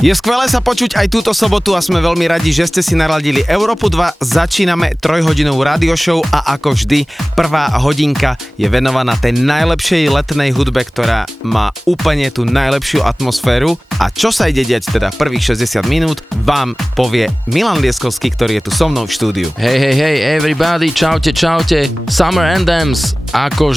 Je skvelé sa počuť aj túto sobotu a sme veľmi radi, že ste si naladili Európu 2. Začíname trojhodinovú radio show a ako vždy prvá hodinka je venovaná tej najlepšej letnej hudbe, ktorá má úplne tú najlepšiu atmosféru. A čo sa ide diať teda prvých 60 minút, vám povie Milan Lieskovský, ktorý je tu so mnou v štúdiu. Hej, hej, hej, everybody, čaute, čaute. Summer Anthems, ako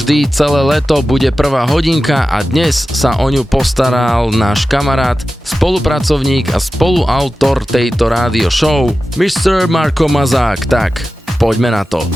vždy celé leto bude prvá hodinka a dnes sa o ňu postaral náš kamarát, spolupracovník a spoluautor tejto rádio show, Mr. Marko Mazák. Tak, poďme na to.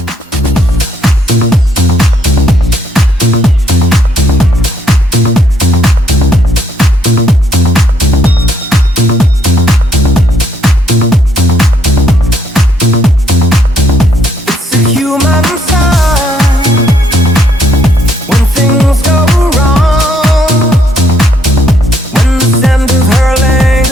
It's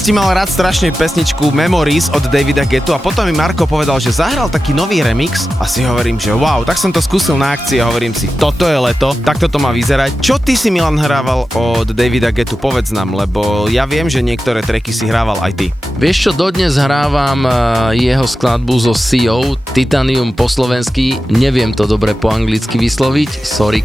minulosti mal rád strašne pesničku Memories od Davida Getu a potom mi Marko povedal, že zahral taký nový remix a si hovorím, že wow, tak som to skúsil na akcii a hovorím si, toto je leto, takto to má vyzerať. Čo ty si Milan hrával od Davida Getu, povedz nám, lebo ja viem, že niektoré treky si hrával aj ty. Vieš čo, dodnes hrávam eh, jeho skladbu zo CEO, Titanium po slovensky, neviem to dobre po anglicky vysloviť, sorry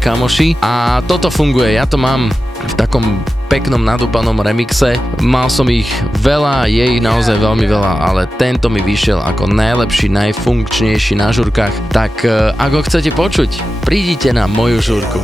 kamoši. A toto funguje, ja to mám v takom peknom nadúpanom remixe. Mal som ich veľa, je ich naozaj veľmi veľa, ale tento mi vyšiel ako najlepší, najfunkčnejší na žurkách. Tak eh, ak ho chcete počuť, prídite na moju žurku.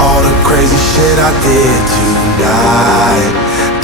All the crazy shit I did tonight,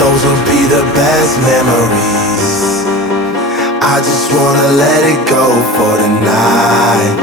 those will be the best memories. I just wanna let it go for tonight.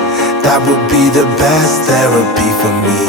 That would be the best therapy for me.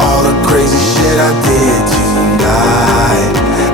All the crazy shit I did tonight,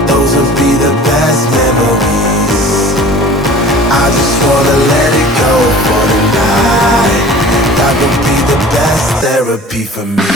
Those will be the best memories. I just wanna let it go for tonight. That be the best therapy for me.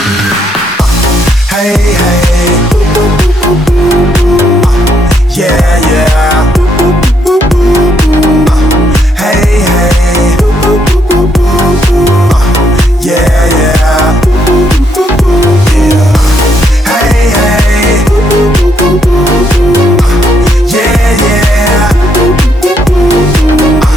Hey, hey. Yeah, yeah. Hey, hey. Yeah, yeah.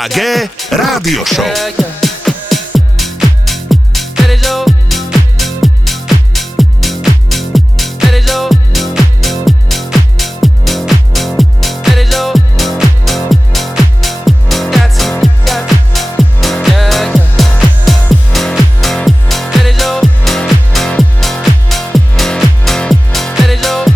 EKG Rádio Show.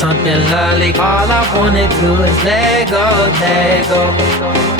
Something lovely. All I wanna do is let go, let go.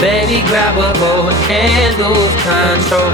Baby, grab a hold and lose control.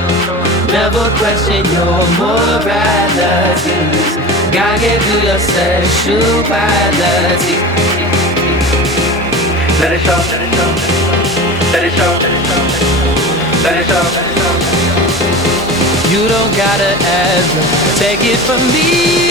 Never question your moralities. God gave you your sexuality. Let it show. Let it show. Let it show. You don't gotta ever take it from me.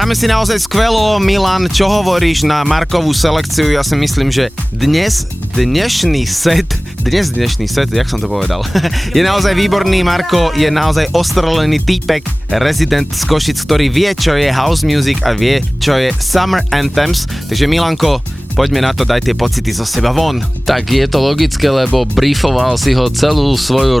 Si naozaj skvelo, Milan, čo hovoríš na Markovú selekciu? Ja si myslím, že dnes, dnešný set, dnes dnešný set, jak som to povedal, je naozaj výborný, Marko je naozaj ostrelený týpek, rezident z Košic, ktorý vie, čo je house music a vie, čo je summer anthems. Takže Milanko, poďme na to, daj tie pocity zo seba von. Tak je to logické, lebo briefoval si ho celú svoju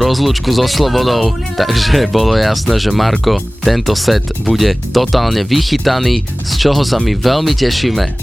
rozlúčku so Slobodou, takže bolo jasné, že Marko tento set bude totálne vychytaný, z čoho sa my veľmi tešíme.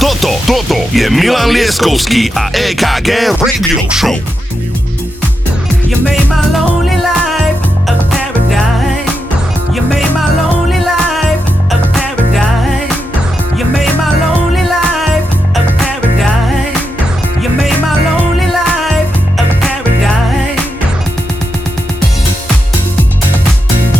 Toto, toto je Milan Lieskovský a EKG Radio Show.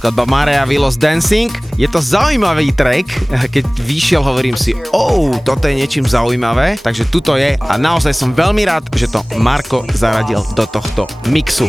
skladba Marea Willows Dancing. Je to zaujímavý track, keď vyšiel hovorím si, oh, toto je niečím zaujímavé, takže tuto je a naozaj som veľmi rád, že to Marko zaradil do tohto mixu.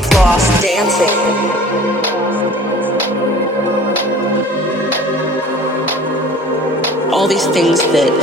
All these things that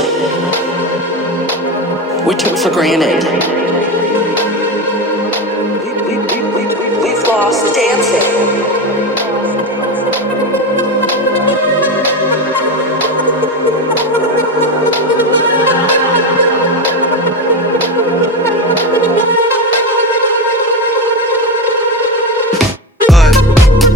we took for granted.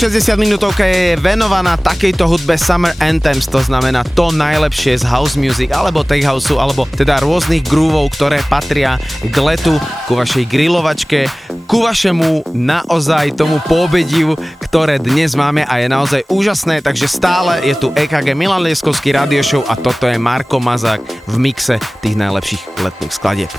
60 minútovka je venovaná takejto hudbe Summer Anthems, to znamená to najlepšie z house music alebo tech houseu, alebo teda rôznych grúvov, ktoré patria k letu, ku vašej grilovačke, ku vašemu naozaj tomu pobediu, ktoré dnes máme a je naozaj úžasné, takže stále je tu EKG Milan Lieskovský Radio Show a toto je Marko Mazák v mixe tých najlepších letných skladieb.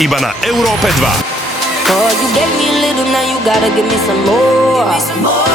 iba na Európe 2. Cause you gave me a little, now you gotta give me some more. Give me some more.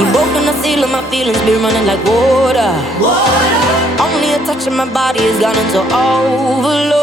You broke on the ceiling of my feelings, be running like water. water. Only a touch of my body has gone into overload.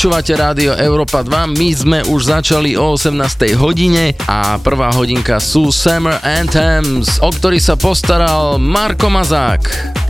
Počúvate rádio Európa 2, my sme už začali o 18. hodine a prvá hodinka sú Summer Anthems, o ktorý sa postaral Marko Mazák.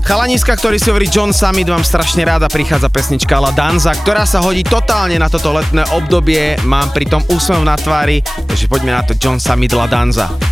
Chalaniska, ktorý si hovorí John Summit, vám strašne ráda prichádza pesnička La Danza, ktorá sa hodí totálne na toto letné obdobie, mám pri tom úsmev na tvári, takže poďme na to John Summit La Danza.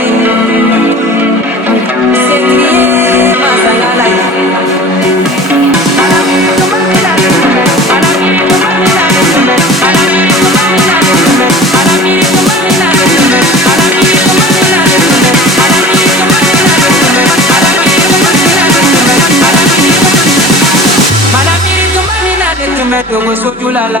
mẹ́tò owó sójú lálá.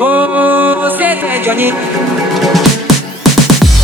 Ó ṣètò ẹjọ ni.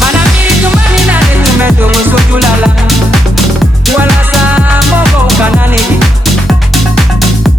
Màdà mi tún bá mi lálẹ́ tún mẹ́tò owó sójú lálá. Wọ́n lásà mọ́bọ̀ kàná nìyí.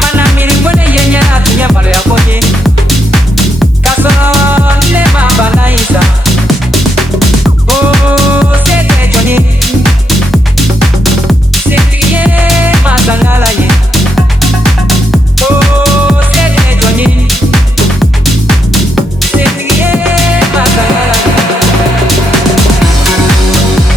Màdà mi rí kọ́lé yẹn yẹn láti yẹn balẹ̀ àkọ́jẹ́. Kásán.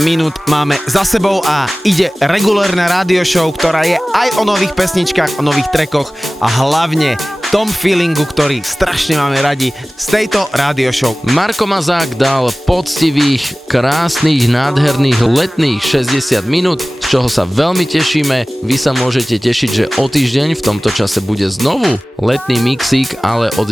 minút máme za sebou a ide regulárna rádio show, ktorá je aj o nových pesničkách, o nových trekoch a hlavne tom feelingu, ktorý strašne máme radi z tejto rádio show. Marko Mazák dal poctivých, krásnych, nádherných letných 60 minút, z čoho sa veľmi tešíme. Vy sa môžete tešiť, že o týždeň v tomto čase bude znovu letný mixík, ale od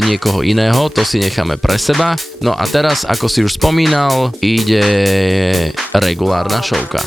niekoho iného, to si necháme pre seba. No a teraz, ako si už spomínal, ide regulárna showka.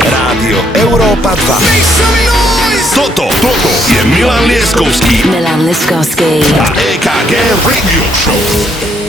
Rádio Európa 2. Toto, toto je Milan Lieskovský Milan Liskovský. a EKG Radio Show.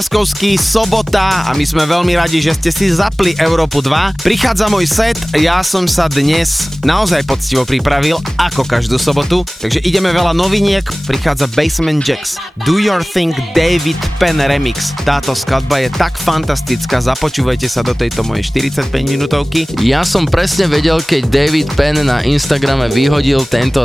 Lieskovský, sobota a my sme veľmi radi, že ste si zapli Európu 2. Prichádza môj set, ja som sa dnes naozaj poctivo pripravil, ako každú sobotu, takže ideme veľa noviniek, prichádza Basement Jacks, Do Your Thing David Penn Remix. Táto skladba je tak fantastická, započúvajte sa do tejto mojej 45 minútovky. Ja som presne vedel, keď David Penn na Instagrame vyhodil tento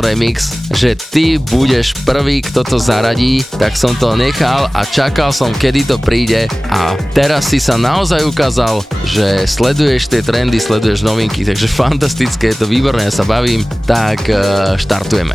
remix, že ty budeš prvý, kto to zaradí, tak som to nechal a čakal som, kedy to príde a teraz si sa naozaj ukázal, že sleduješ tie trendy, sleduješ novinky, takže fantastické, je to výborné, ja sa bavím, tak uh, štartujeme.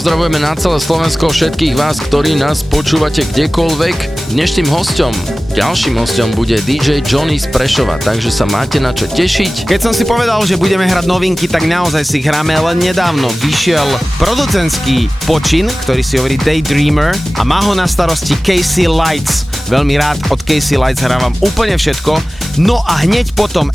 Pozdravujeme na celé Slovensko všetkých vás, ktorí nás počúvate kdekoľvek. Dnešným hosťom, ďalším hosťom bude DJ Johnny z Prešova, takže sa máte na čo tešiť. Keď som si povedal, že budeme hrať novinky, tak naozaj si hráme, len nedávno vyšiel producentský počin, ktorý si hovorí Daydreamer a má ho na starosti Casey Lights. Veľmi rád od Casey Lights hrávam úplne všetko. No a hneď potom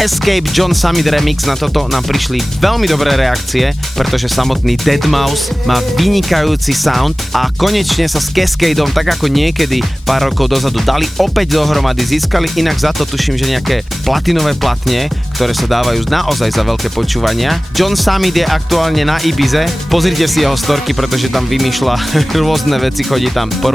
Escape John Summit Remix, na toto nám prišli veľmi dobré reakcie, pretože samotný Deadmau5 má vynikajúci sound a konečne sa s Cascadeom, tak ako niekedy pár rokov dozadu, dali opäť dohromady, získali inak za to, tuším, že nejaké platinové platne, ktoré sa dávajú naozaj za veľké počúvania. John Summit je aktuálne na Ibize, pozrite si jeho storky, pretože tam vymýšľa rôzne veci, chodí tam po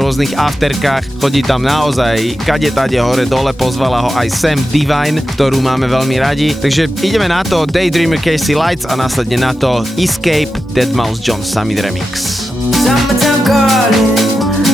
rôznych afterkách, chodí tam naozaj kade tade hore dole, pozvala ho aj Sam Divine, ktorú máme veľmi radi. Takže ideme na to Daydreamer Casey Lights a následne na to Escape Deadmau5 John Summit Remix. Summertime calling,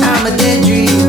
I'm a daydreamer.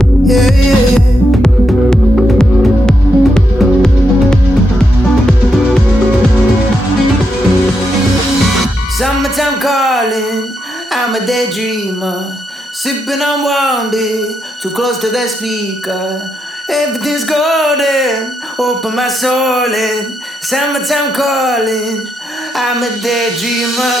Close to the speaker. Everything's golden, open my soul in. Summertime calling, I'm a daydreamer.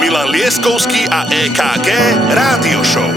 Milan Lieskovský a EKG Rádio Show.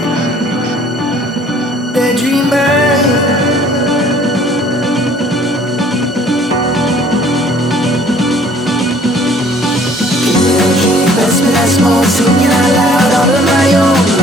Daydreamer. Pass me that smoke, singing out loud, all on my own.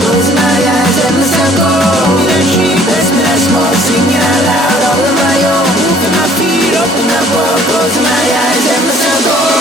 Closing my eyes, let myself go.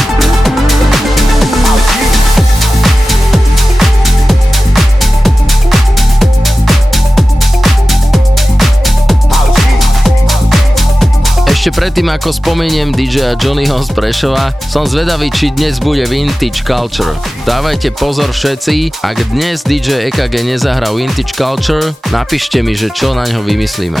Ešte predtým, ako spomeniem DJ Johnnyho z Prešova, som zvedavý, či dnes bude Vintage Culture. Dávajte pozor všetci, ak dnes DJ EKG nezahrá Vintage Culture, napíšte mi, že čo na ňo vymyslíme.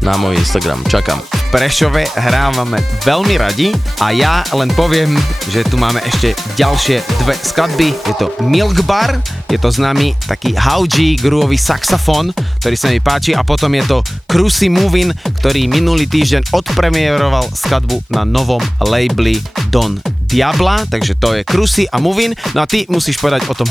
Na môj Instagram. Čakám. Prešove hrávame veľmi radi a ja len poviem, že tu máme ešte ďalšie dve skladby. Je to Milk Bar, je to známy taký Hauji groovový saxofón, ktorý sa mi páči a potom je to Cruisy Movin, ktorý minulý týždeň odpremieroval skladbu na novom labeli Don Diabla, takže to je Krusy a Movin. No a ty musíš povedať o tom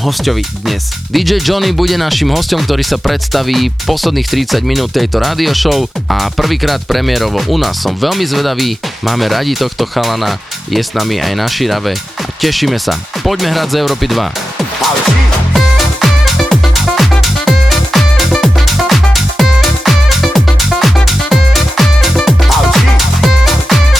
hostovi dnes. DJ Johnny bude našim hostom, ktorý sa predstaví posledných 30 minút tejto radio show a prvýkrát premiérovo u nás. Som veľmi zvedavý, máme radi tohto chalana, je s nami aj na Širave a tešíme sa. Poďme hrať z Európy 2. Milan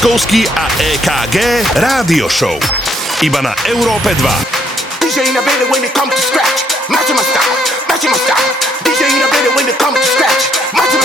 Lieskovský a EKG Rádio Show. Iba na Európe 2. DJ in a better when it comes to scratch. Matching my style, matching my style. DJ in a better when it comes to scratch. Matching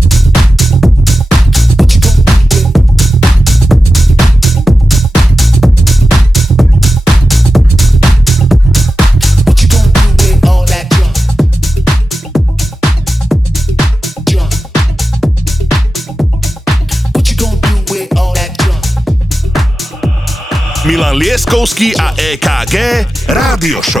Radioso.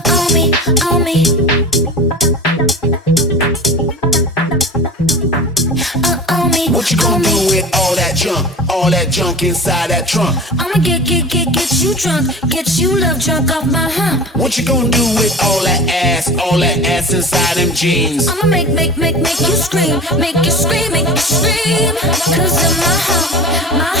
jeans. I'ma make, make, make, make you scream, make you scream, make you scream. Cause in my heart, my heart.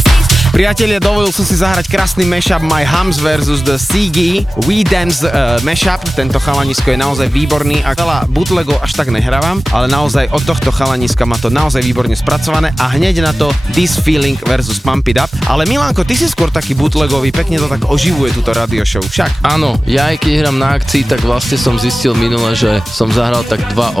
Priatelia, dovolil som si zahrať krásny mashup My Hums versus The CG We Dance uh, mashup. Tento chalanisko je naozaj výborný a veľa bootlegov až tak nehrávam, ale naozaj od tohto chalaniska má to naozaj výborne spracované a hneď na to This Feeling versus Pump It Up. Ale Milanko, ty si skôr taký bootlegový, pekne to tak oživuje túto radio show. Však. Áno, ja aj keď hrám na akcii, tak vlastne som zistil minule, že som zahral tak dva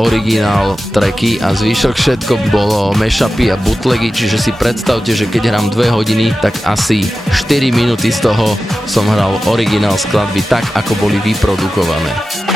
originál tracky a zvyšok všetko bolo mashupy a bootlegy, čiže si predstavte, že keď hrám dve hodiny, tak asi 4 minúty z toho som hral originál skladby tak, ako boli vyprodukované.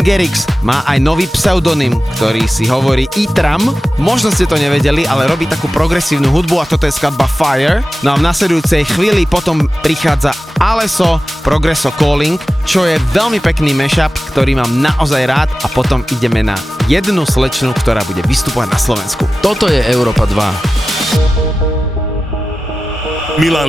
Martin Gerix má aj nový pseudonym, ktorý si hovorí Itram. Možno ste to nevedeli, ale robí takú progresívnu hudbu a toto je skladba Fire. No a v nasledujúcej chvíli potom prichádza Aleso Progresso Calling, čo je veľmi pekný mashup, ktorý mám naozaj rád a potom ideme na jednu slečnu, ktorá bude vystupovať na Slovensku. Toto je Európa 2. Milan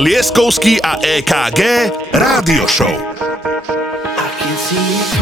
Lieskovský a EKG Rádio Show. I can see it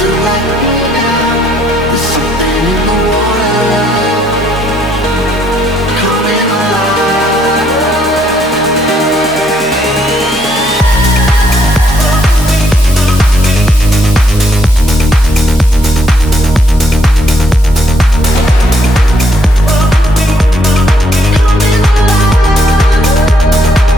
warning to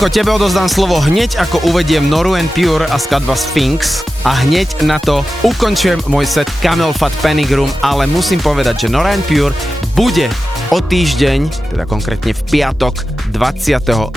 Milanko, tebe odozdám slovo hneď ako uvediem Noru and Pure a skladba Sphinx a hneď na to ukončujem môj set Camel Fat Panic Room, ale musím povedať, že Nora and Pure bude o týždeň, teda konkrétne v piatok 24.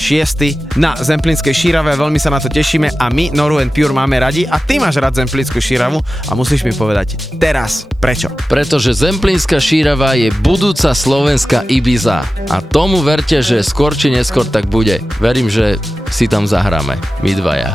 6. na Zemplinskej šírave, veľmi sa na to tešíme a my Noru and Pure máme radi a ty máš rád Zemplínsku šíravu a musíš mi povedať teraz prečo. Pretože Zemplínska šírava je budúca slovenská Ibiza. A tomu verte, že skôr či neskôr tak bude. Verím, že si tam zahráme. My dvaja.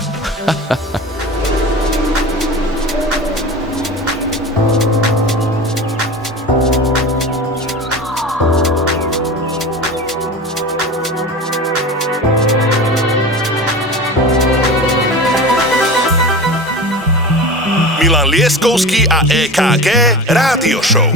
Milan Lieskovský a EKG Rádio Show.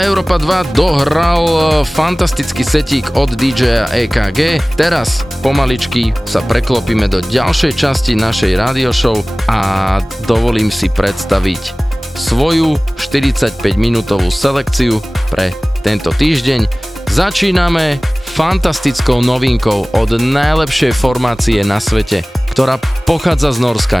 2 dohral fantastický setík od DJ EKG. Teraz pomaličky sa preklopíme do ďalšej časti našej radio show a dovolím si predstaviť svoju 45-minútovú selekciu pre tento týždeň. Začíname fantastickou novinkou od najlepšej formácie na svete, ktorá pochádza z Norska.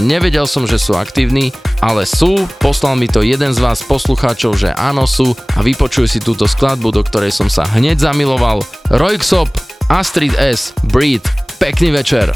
Nevedel som, že sú aktívni, ale sú. Poslal mi to jeden z vás poslucháčov, že áno sú a vypočuj si túto skladbu, do ktorej som sa hneď zamiloval. Rojksop, Astrid S, Breed. Pekný večer.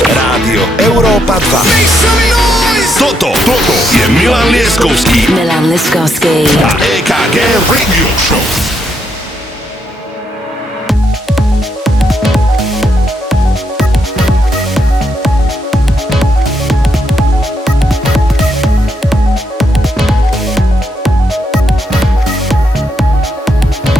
Rádio Európa 2. Toto, toto je Milan Lieskovský Milan Liskovský. a EKG Radio Show.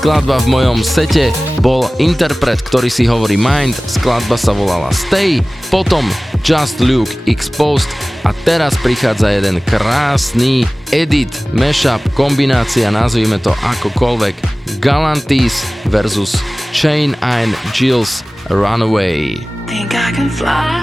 skladba v mojom sete bol interpret, ktorý si hovorí Mind, skladba sa volala Stay, potom Just Luke Exposed a teraz prichádza jeden krásny edit, mashup, kombinácia, nazvime to akokoľvek, Galantis versus Chain and Jill's Runaway. Think I can fly.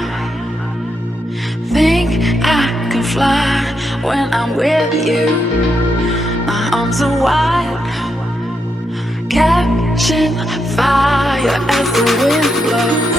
Think I can fly When I'm with you. My arms are wide. catching fire as the wind blows.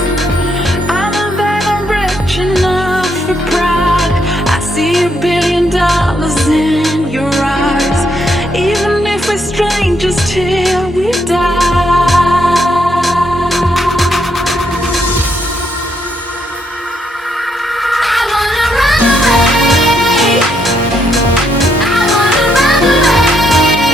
I'm a venom rich enough for pride. I see a billion dollars in your eyes. Even if we're strangers till we die.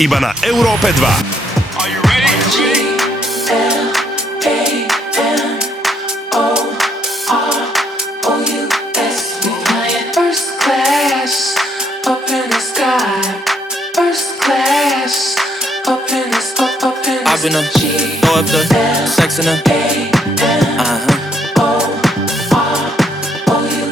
Ибана.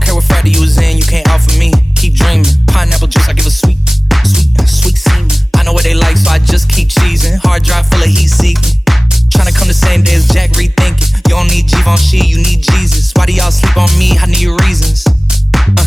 don't care what Friday you was in, you can't out for me. Keep dreaming. Pineapple juice, I give a sweet, sweet, sweet semen. I know what they like, so I just keep cheesing. Hard drive full of heat seeking. Tryna come the same day as Jack rethinking. You don't need Givenchy, you need Jesus. Why do y'all sleep on me? I need your reasons. Uh,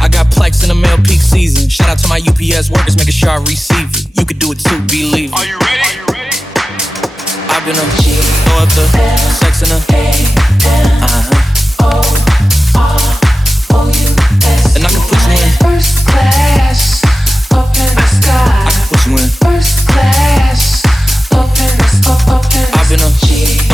I got plex in the mail peak season. Shout out to my UPS workers, making sure I receive it. You could do it too, believe it. Are you ready? Are you ready? I've been a G, throw up the sex in the uh huh.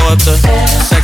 what the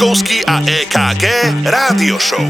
Leskovský a EKG Rádio Show.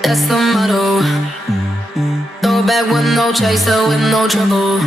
That's the motto. Throw back with no chaser, with no trouble.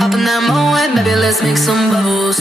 Up in that moment, baby, let's make some bubbles.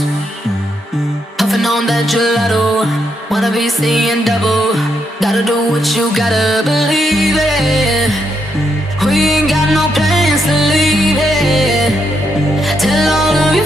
Puffing on that gelato. Wanna be seeing double. Gotta do what you gotta believe in. We ain't got no plans to leave it. Tell all of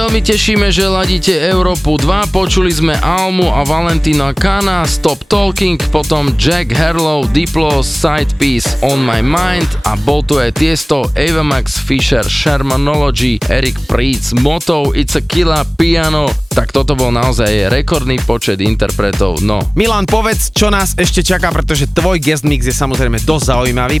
tešíme, že ladíte Európu 2, počuli sme Almu a Valentina Kana, Stop Talking, potom Jack Harlow, Diplo, Side Piece, On My Mind a bol tu aj Tiesto, Ava Max Fisher, Shermanology, Eric Preetz, Moto, It's a Killa, Piano, tak toto bol naozaj rekordný počet interpretov, no. Milan, povedz, čo nás ešte čaká, pretože tvoj guest mix je samozrejme dosť zaujímavý,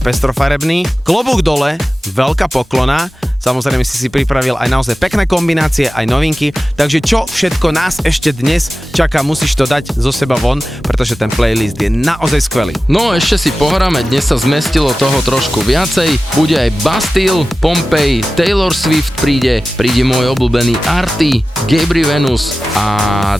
pestrofarebný. Klobúk dole, veľká poklona, samozrejme si si pripravil aj naozaj pekné kombinácie, aj novinky, takže čo všetko nás ešte dnes čaká, musíš to dať zo seba von, pretože ten playlist je naozaj skvelý. No ešte si pohráme, dnes sa zmestilo toho trošku viacej, bude aj Bastille, Pompey, Taylor Swift príde, príde môj obľúbený Arty, Gabriel Venus a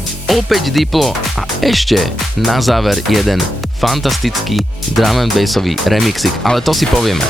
opäť Diplo. A ešte na záver jeden fantastický drum and bassový remixik, ale to si povieme.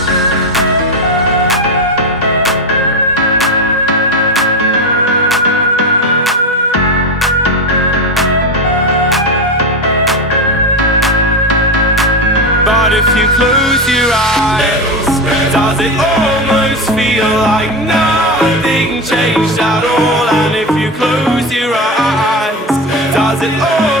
It almost feel like nothing changed at all? And if you close your eyes, does it almost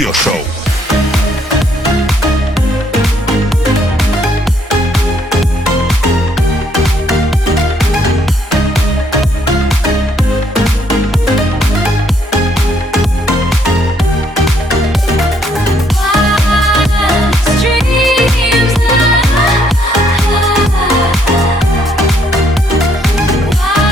Rádio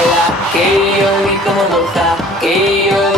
や形容に込むのさ形容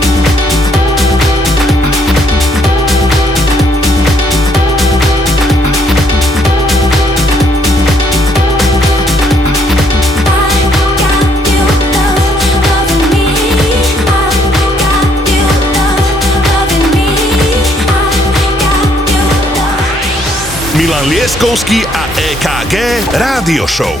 Lieskovský a EKG Rádio Show.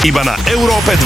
Iba na Európe 2.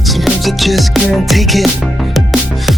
Sometimes I just can't take it.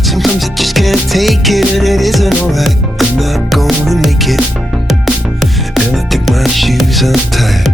Sometimes I just can't take it, and it isn't alright. I'm not gonna make it. And I think my shoes untied.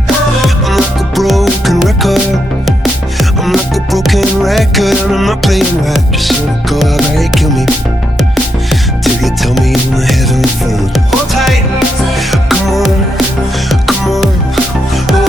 I'm like a broken record, and I'm not playing right. Just wanna go out there and kill me. Till you tell me I'm having fun. Hold tight. Come on. Come on. Oh,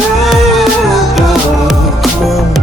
oh, come on.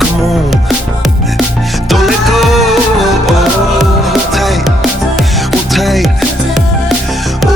Come on. Don't let go. Hold tight. Hold tight. Oh,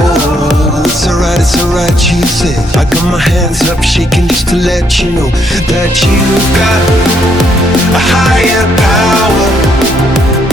oh, it's alright, it's alright, you said. I got my hands up, shaking to let you know that you've got a higher power.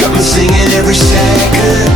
Got me singing every second,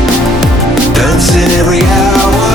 dancing every hour.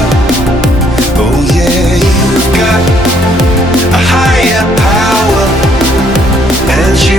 Oh yeah, you've got a higher power, and she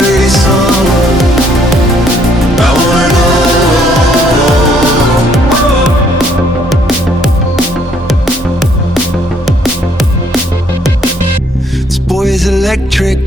electric.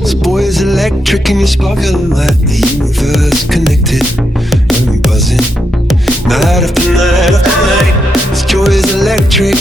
This boy is electric, and you sparkle like the universe connected. I'm buzzing, night after night after night. This joy is electric.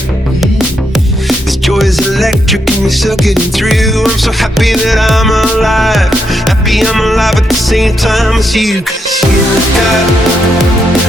This joy is electric, and you're getting through. I'm so happy that I'm alive. Happy I'm alive at the same time as you. Cause you've got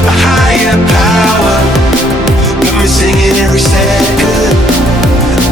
a higher power. Got me singing every second,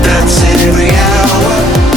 dancing every hour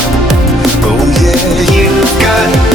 side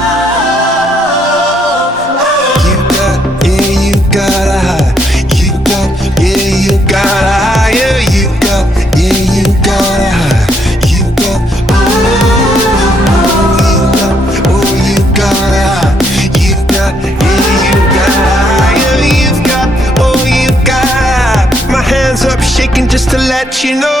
you know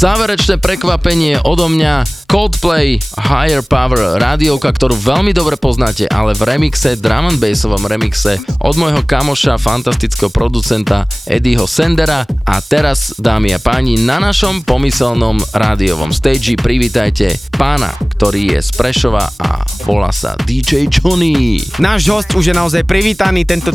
Záverečné prekvapenie odo mňa. Coldplay Higher Power, rádiovka, ktorú veľmi dobre poznáte, ale v remixe, drum and bassovom remixe od môjho kamoša, fantastického producenta Eddieho Sendera a teraz, dámy a páni, na našom pomyselnom rádiovom stage privítajte pána, ktorý je z Prešova a volá sa DJ Johnny. Náš host už je naozaj privítaný, tento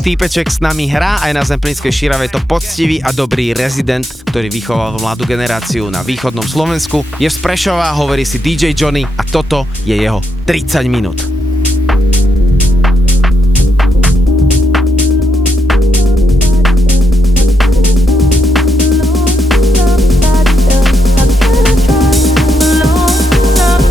týpeček s nami hrá aj na Zemplínskej Šírave, to poctivý a dobrý rezident, ktorý vychoval mladú generáciu na východnom Slovensku. Je z Prešova, hovorí si DJ Johnny a toto je jeho 30 minút.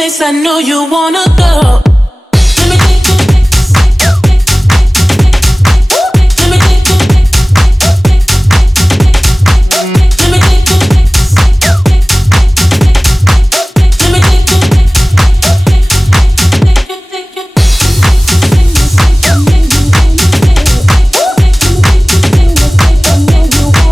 place I know you wanna go.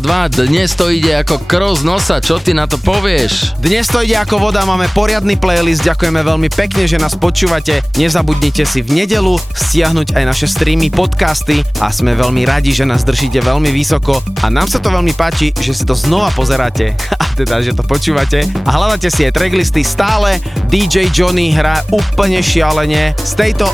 2, dnes to ide ako krov z nosa, čo ty na to povieš? Dnes to ide ako voda, máme poriadny playlist, ďakujeme veľmi pekne, že nás počúvate. Nezabudnite si v nedelu stiahnuť aj naše streamy, podcasty a sme veľmi radi, že nás držíte veľmi vysoko a nám sa to veľmi páči, že si to znova pozeráte teda, že to počúvate a hľadáte si aj tracklisty stále. DJ Johnny hrá úplne šialene z tejto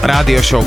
rádio show.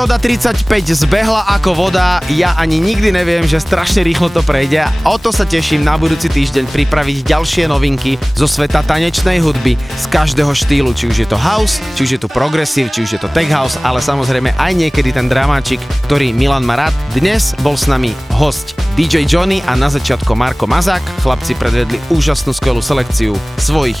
35 zbehla ako voda, ja ani nikdy neviem, že strašne rýchlo to prejde a o to sa teším na budúci týždeň pripraviť ďalšie novinky zo sveta tanečnej hudby z každého štýlu, či už je to house, či už je to progressive, či už je to tech house, ale samozrejme aj niekedy ten dramáčik, ktorý Milan má rád. Dnes bol s nami host DJ Johnny a na začiatku Marko Mazák. Chlapci predvedli úžasnú skvelú selekciu svojich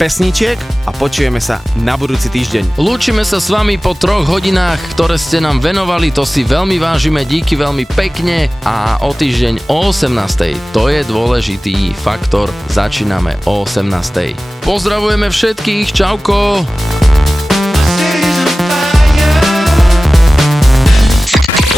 pesničiek a počujeme sa na budúci týždeň. Lúčime sa s vami po troch hodinách, ktoré ste nám venovali, to si veľmi vážime, díky veľmi pekne a o týždeň o 18. To je dôležitý faktor, začíname o 18. Pozdravujeme všetkých, čauko!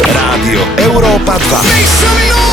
Rádio Európa 2.